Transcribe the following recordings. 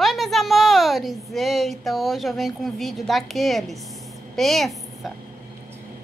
Oi, meus amores! Eita, hoje eu venho com um vídeo daqueles. Pensa!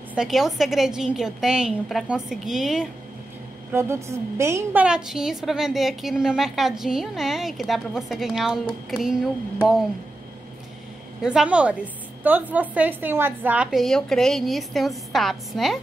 Isso aqui é um segredinho que eu tenho para conseguir produtos bem baratinhos para vender aqui no meu mercadinho, né? E que dá para você ganhar um lucrinho bom. Meus amores, todos vocês têm um WhatsApp aí, eu creio nisso, tem os status, né?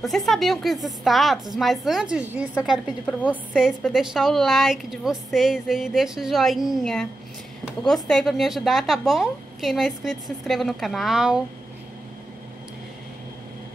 Vocês sabiam que os status, mas antes disso eu quero pedir para vocês para deixar o like de vocês aí, deixa o joinha. Eu gostei para me ajudar, tá bom? Quem não é inscrito, se inscreva no canal.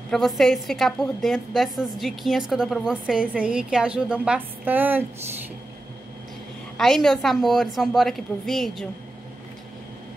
Para vocês ficar por dentro dessas diquinhas que eu dou para vocês aí, que ajudam bastante. Aí, meus amores, vamos embora aqui pro vídeo.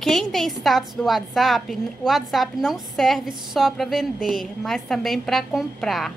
Quem tem status do WhatsApp, o WhatsApp não serve só para vender, mas também para comprar.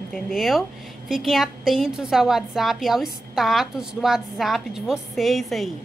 Entendeu? Fiquem atentos ao WhatsApp e ao status do WhatsApp de vocês aí.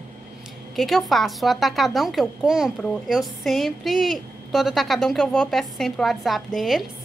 O que, que eu faço? O atacadão que eu compro, eu sempre. Todo atacadão que eu vou, eu peço sempre o WhatsApp deles.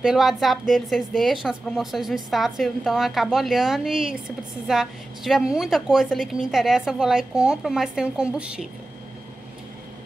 Pelo WhatsApp deles, eles deixam as promoções no status, então eu acabo olhando e se precisar, se tiver muita coisa ali que me interessa, eu vou lá e compro, mas tem um combustível.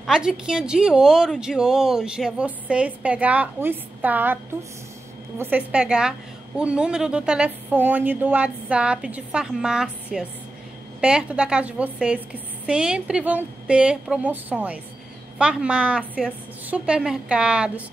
A diquinha de ouro de hoje é vocês pegar o status, vocês pegar o número do telefone do WhatsApp de farmácias perto da casa de vocês que sempre vão ter promoções. Farmácias, supermercados,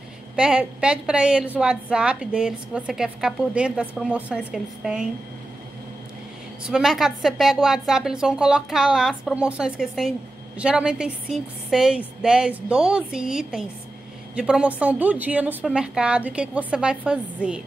pede para eles o WhatsApp deles que você quer ficar por dentro das promoções que eles têm. Supermercado, você pega o WhatsApp, eles vão colocar lá as promoções que eles têm Geralmente tem 5, 6, 10, 12 itens de promoção do dia no supermercado. E o que, que você vai fazer?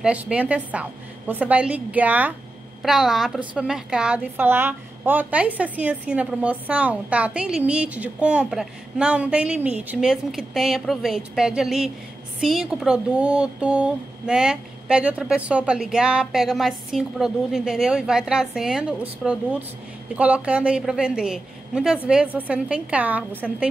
Preste bem atenção. Você vai ligar para lá, para o supermercado e falar: Ó, oh, tá isso assim, assim na promoção? Tá? Tem limite de compra? Não, não tem limite. Mesmo que tenha, aproveite. Pede ali cinco produtos, né? Pede outra pessoa para ligar, pega mais cinco produtos, entendeu? E vai trazendo os produtos e colocando aí para vender. Muitas vezes você não tem carro, você não tem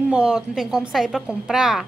moto, não tem como sair para comprar.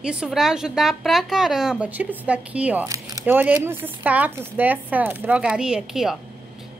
Isso vai ajudar pra caramba. Tipo isso daqui, ó. Eu olhei nos status dessa drogaria aqui, ó.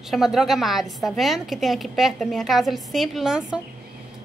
Chama Droga Mares, tá vendo? Que tem aqui perto da minha casa. Eles sempre lançam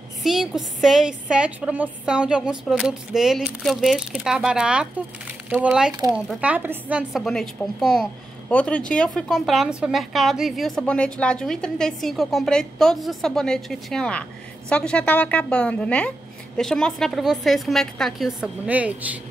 5, 6, 7 promoção de alguns produtos dele que eu vejo que tá barato. Eu vou lá e compro. Eu tava precisando de sabonete pompom. Outro dia eu fui comprar no supermercado e vi o sabonete lá de R$1,35. Eu comprei todos os sabonetes que tinha lá. Só que já tava acabando, né? Deixa eu mostrar pra vocês como é que tá aqui o sabonete.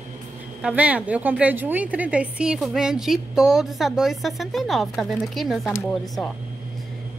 Tá vendo? Eu comprei de R$1,35, vendi todos a R$2,69. Tá vendo aqui, meus amores, ó?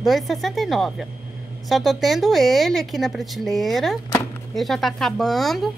R$2,69, ó. Só tô tendo ele aqui na prateleira. Ele já tá acabando.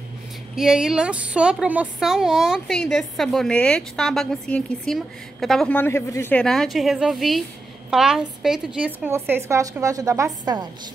E aí lançou a promoção ontem desse sabonete. Tá uma baguncinha aqui em cima. Que eu tava arrumando refrigerante e resolvi falar a respeito disso com vocês. Que eu acho que vai ajudar bastante.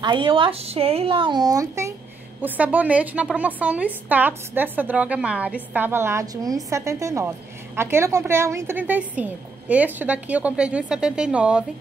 Aí eu achei lá ontem o sabonete na promoção no status dessa droga Mari. Estava lá de R$1,79. Aquele eu comprei a R$1,35. Este daqui eu comprei de R$1,79.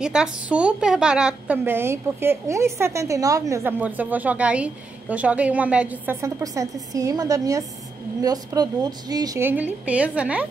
E tá super barato também, porque R$1,79, meus amores, eu vou jogar aí, eu jogo aí uma média de 60% em cima das minhas meus produtos de higiene e limpeza, né?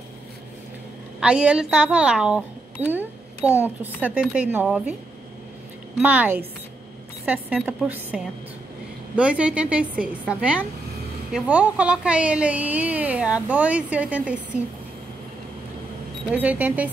Aí ele tava lá, ó, 1,79 mais 60%. 2,86, tá vendo? Eu vou colocar ele aí a 2,85. 2,85.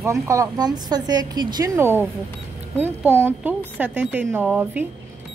Vamos, vamos fazer aqui de novo. 1,79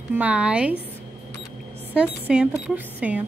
mais 60%.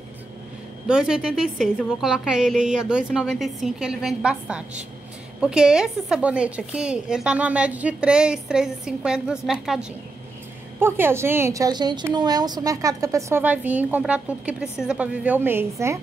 2,86. Eu vou colocar ele aí a 2,95 ele vende bastante. Porque esse sabonete aqui, ele tá numa média de 3, 3,50 nos mercadinhos. Porque a gente, a gente não é um supermercado que a pessoa vai vir comprar tudo que precisa para viver o mês, né?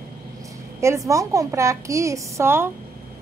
Eles vão comprar aqui só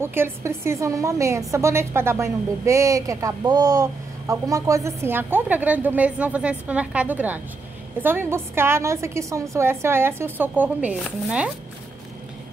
o que eles precisam no momento. Sabonete para dar banho no bebê, que acabou, alguma coisa assim. A compra grande do mês eles vão fazer em supermercado grande. Eles vão vir buscar, nós aqui somos o SOS e o Socorro mesmo, né?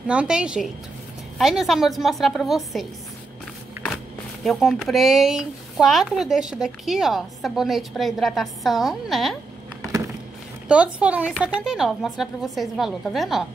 Não tem jeito. Aí, meus amores, vou mostrar pra vocês. Eu comprei quatro deste daqui, ó, sabonete para hidratação, né? Todos foram R$1,79. Vou mostrar pra vocês o valor, tá vendo, ó?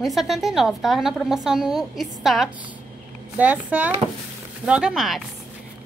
R$1,79. Tava na promoção no status dessa Droga Max.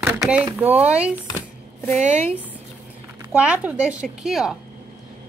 Comprei dois, três, quatro deste aqui, ó.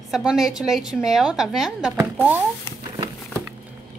Sabonete leite mel, tá vendo? Da Pompom.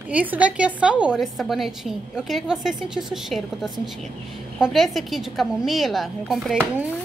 Isso daqui é só ouro, esse sabonetinho. Eu queria que vocês sentissem o cheiro que eu tô sentindo. Comprei esse aqui de camomila. Eu comprei um,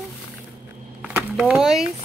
dois,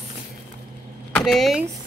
três,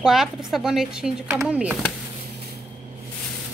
quatro sabonetinhos de camomila.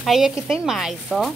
Aí aqui tem mais, ó.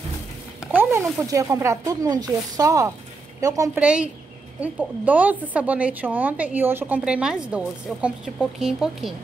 Como eu não podia comprar tudo num dia só, eu comprei um, 12 sabonetes ontem e hoje eu comprei mais 12. Eu compro de pouquinho em pouquinho.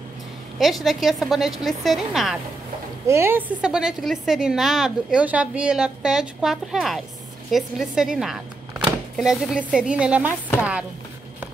Este daqui é sabonete glicerinado. Esse sabonete glicerinado, eu já vi ele até de 4 reais. Esse glicerinado. Ele é de glicerina, ele é mais caro.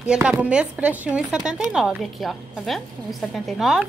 E ele tava o mesmo preço de 1,79 aqui, ó. Tá vendo? 1,79.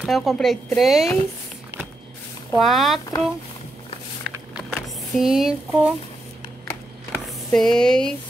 Então eu comprei 3, 4, 5, 6,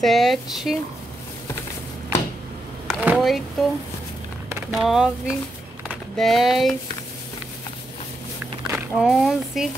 7, 8, 9, 10, 11,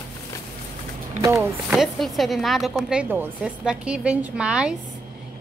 12. Esse glicerinado eu comprei 12. Esse daqui vende mais.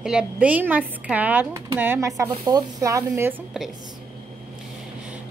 Ele é bem mais caro, né? Mas estava todos lá do mesmo preço.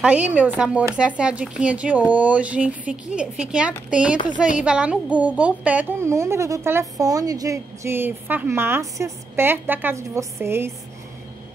Aí, meus amores, essa é a diquinha de hoje. Fiquem, fiquem atentos aí, vai lá no Google, pega o número do telefone de, de farmácias perto da casa de vocês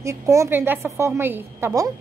e comprem dessa forma aí, tá bom?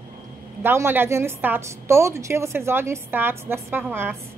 Dá uma olhadinha no status. Todo dia vocês olhem o status das farmácias.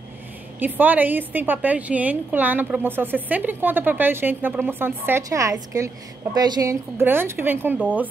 E fora isso, tem papel higiênico lá na promoção. Você sempre encontra papel higiênico na promoção de 7 reais. Aquele papel higiênico grande que vem com 12.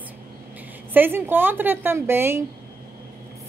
Vocês encontram também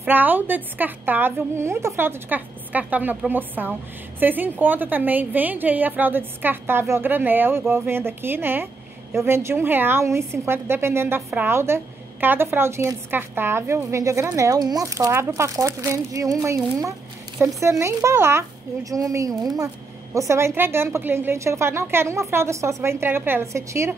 fralda descartável, muita fralda descartável na promoção. Vocês encontram também, vende aí a fralda descartável a granel, igual vendo aqui, né? Eu vendo de um real, um e cinquenta, dependendo da fralda. Cada fraldinha descartável vende a granel, uma só, abre o pacote, vende de uma em uma. Você não precisa nem embalar de uma em uma. Você vai entregando para o cliente, o cliente chega e fala, não, quero uma fralda só, você vai entregar para ela. Você tira,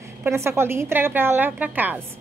põe na sacolinha e entrega para ela, leva para casa.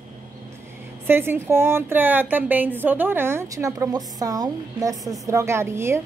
Vocês encontram também desodorante na promoção dessas drogarias.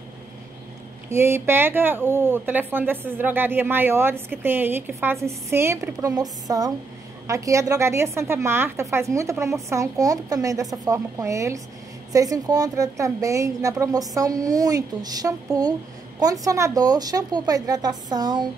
E aí pega o telefone dessas drogarias maiores que tem aí, que fazem sempre promoção. Aqui a Drogaria Santa Marta faz muita promoção, compre também dessa forma com eles. Vocês encontram também na promoção muito shampoo, condicionador, shampoo para hidratação,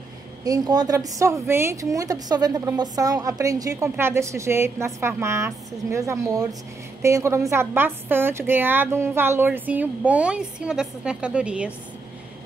encontra absorvente, muito absorvente na promoção. Aprendi a comprar desse jeito nas farmácias, meus amores. Tenho economizado bastante, ganhado um valorzinho bom em cima dessas mercadorias.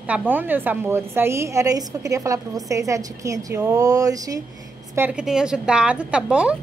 Tá bom, meus amores? Aí era isso que eu queria falar para vocês, é a diquinha de hoje. Espero que tenha ajudado, tá bom?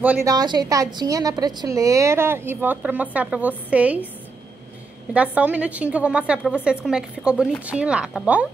Vou lhe dar uma ajeitadinha na prateleira e volto para mostrar para vocês. Me dá só um minutinho que eu vou mostrar para vocês como é que ficou bonitinho lá, tá bom?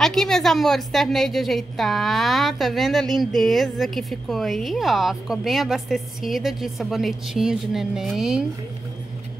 Aqui, meus amores, terminei de ajeitar. Tá vendo a lindeza que ficou aí, ó? Ficou bem abastecida de sabonetinho de neném.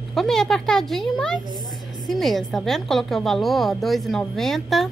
Ficou meio apertadinho, mas assim mesmo, tá vendo? Coloquei o valor, ó, R$2,90.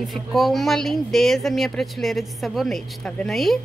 E ficou uma lindeza minha prateleira de sabonete, tá vendo aí?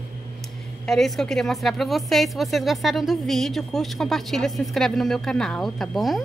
Era isso que eu queria mostrar pra vocês. Se vocês gostaram do vídeo, curte, compartilha, se inscreve no meu canal, tá bom?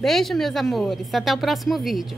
Beijo, meus amores. Até o próximo vídeo.